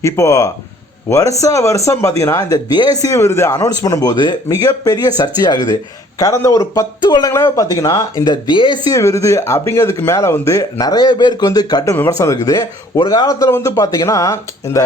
இப்போது வருஷ வருஷம் பார்த்திங்கன்னா இந்த தேசிய விருது அனௌன்ஸ் பண்ணும்போது மிகப்பெரிய சர்ச்சையாகுது. கடந்த ஒரு பத்து வருடங்களாகவே பார்த்தீங்கன்னா இந்த தேசிய விருது அப்படிங்கிறதுக்கு மேலே வந்து நிறைய பேருக்கு வந்து கடும் விமர்சனம் இருக்குது. ஒரு காலத்தில் வந்து பார்த்திங்கன்னா இந்த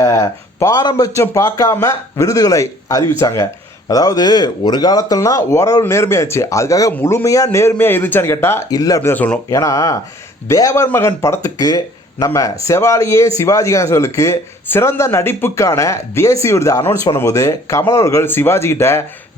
பாரம்பரியம் பார்க்காம விருதுகளை அறிவிச்சாங்க. அதாவது ஒரு காலத்துலனா ஓரளவு நேர்மையாச்சு. அதுக்காக முழுமையாக நேர்மையாக இருந்துச்சான்னு கேட்டால் இல்லை அப்படின்னு தான் சொல்லணும். ஏன்னா தேவர் மகன் படத்துக்கு நம்ம செவாலியே சிவாஜி கணேசர்களுக்கு சிறந்த நடிப்புக்கான தேசிய விருது அனௌன்ஸ் பண்ணும்போது கமல் அவர்கள் சிவாஜி கிட்ட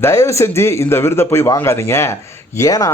தயவு செஞ்சு இந்த விருதை போய் வாங்காதீங்க. ஏன்னா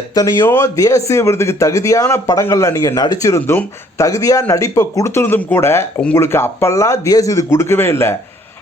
எத்தனையோ தேசிய விருதுக்கு தகுதியான படங்களில் நீங்கள் நடிச்சிருந்தும் தகுதியாக நடிப்பை கொடுத்துருந்தும் கூட உங்களுக்கு அப்பெல்லாம் தேசிய இது கொடுக்கவே இல்லை.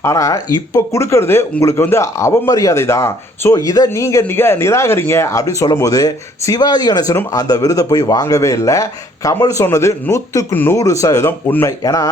ஆனால் இப்போ கொடுக்கறது உங்களுக்கு வந்து அவமரியாதை தான் ஸோ இதை நீங்கள் நிக நிராகரிங்க அப்படின்னு சொல்லும்போது சிவாஜி கணேசனும் அந்த விருதை போய் வாங்கவே இல்லை. கமல் சொன்னது நூற்றுக்கு நூறு சதவீதம் உண்மை. ஏன்னா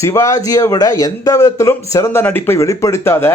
சிவாஜியை விட எந்த விதத்திலும் சிறந்த நடிப்பை வெளிப்படுத்தாத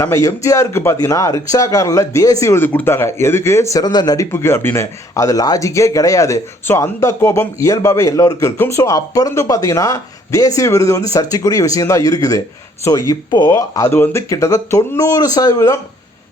நம்ம எம்ஜிஆருக்கு பார்த்தீங்கன்னா ரிக்ஷாக்காரில் தேசிய விருது கொடுத்தாங்க. எதுக்கு? சிறந்த நடிப்புக்கு அப்படின்னு. அது லாஜிக்கே கிடையாது. ஸோ அந்த கோபம் இயல்பாகவே எல்லோருக்கும் இருக்கும். ஸோ அப்போ இருந்து பார்த்தீங்கன்னா தேசிய விருது வந்து சர்ச்சைக்குரிய விஷயந்தான் இருக்குது. ஸோ இப்போது அது வந்து கிட்டத்தட்ட தொண்ணூறு சதவீதம்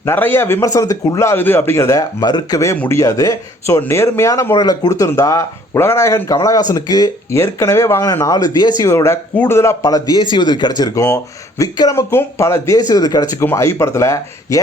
நிறைய விமர்சனத்துக்கு உள்ளாகுது அப்படிங்கிறத மறுக்கவே முடியாது. ஸோ நேர்மையான முறையில் கொடுத்துருந்தா உலகநாயகன் கமலஹாசனுக்கு ஏற்கனவே வாங்கின நாலு தேசிய கூடுதலாக பல தேசிய விருது கிடச்சிருக்கும். விக்ரமுக்கும் பல தேசிய விருது கிடச்சிருக்கும் ஐ படத்தில்.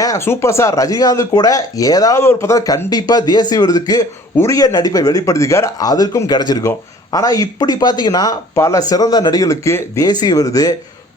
ஏன் சூப்பர் ஸ்டார் ரஜினிகாந்த் கூட ஏதாவது ஒரு படத்தில் கண்டிப்பாக தேசிய விருதுக்கு உரிய நடிப்பை வெளிப்படுத்திக்கார் அதற்கும் கிடச்சிருக்கும். ஆனால் இப்படி பார்த்தீங்கன்னா பல சிறந்த நடிகர்களுக்கு தேசிய விருது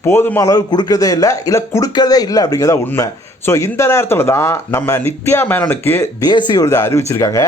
போதுமான அளவு கொடுக்கறதே இல்லை இல்லை கொடுக்கறதே இல்லை அப்படிங்கிறத உண்மை. ஸோ இந்த நேரத்தில் தான் நம்ம நித்யா மேனனுக்கு தேசிய விருது அறிவிச்சிருக்காங்க.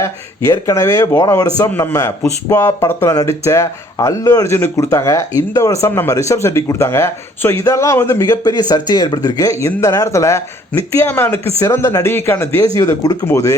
ஏற்கனவே போன வருஷம் நம்ம புஷ்பா படத்தில் நடித்த அல்லு அர்ஜுனுக்கு கொடுத்தாங்க. இந்த வருஷம் நம்ம ரிஷப் செட்டி கொடுத்தாங்க. ஸோ இதெல்லாம் வந்து மிகப்பெரிய சர்ச்சையை ஏற்படுத்தியிருக்கு. இந்த நேரத்தில் நித்யா மேனுக்கு சிறந்த நடிகைக்கான தேசிய விருதை கொடுக்கும்போது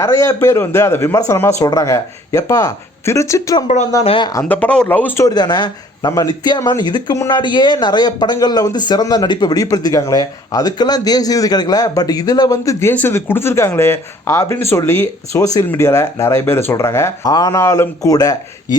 நிறைய பேர் வந்து அதை விமர்சனமாக சொல்கிறாங்க எப்பா திருச்சிற்றம்பலம் தானே? அந்த படம் ஒரு லவ் ஸ்டோரி தானே? நம்ம நித்யா மேன் இதுக்கு முன்னாடியே நிறைய படங்களில் வந்து சிறந்த நடிப்பை வெளிப்படுத்திருக்காங்களே அதுக்கெல்லாம் தேசிய விருது கிடைக்கல பட் இதில் வந்து தேசிய விருது கொடுத்துருக்காங்களே அப்படின்னு சொல்லி சோசியல் மீடியாவில் நிறைய பேர் சொல்கிறாங்க ஆனாலும் கூட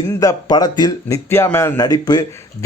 இந்த படத்தில் நித்யா மேன் நடிப்பு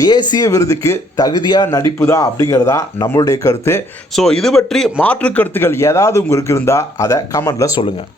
தேசிய விருதுக்கு தகுதியாக நடிப்பு தான் அப்படிங்கிறது தான் நம்மளுடைய கருத்து. ஸோ இது பற்றி மாற்று கருத்துக்கள் ஏதாவது உங்களுக்கு இருந்தால் அதை கமெண்ட்டில் சொல்லுங்கள்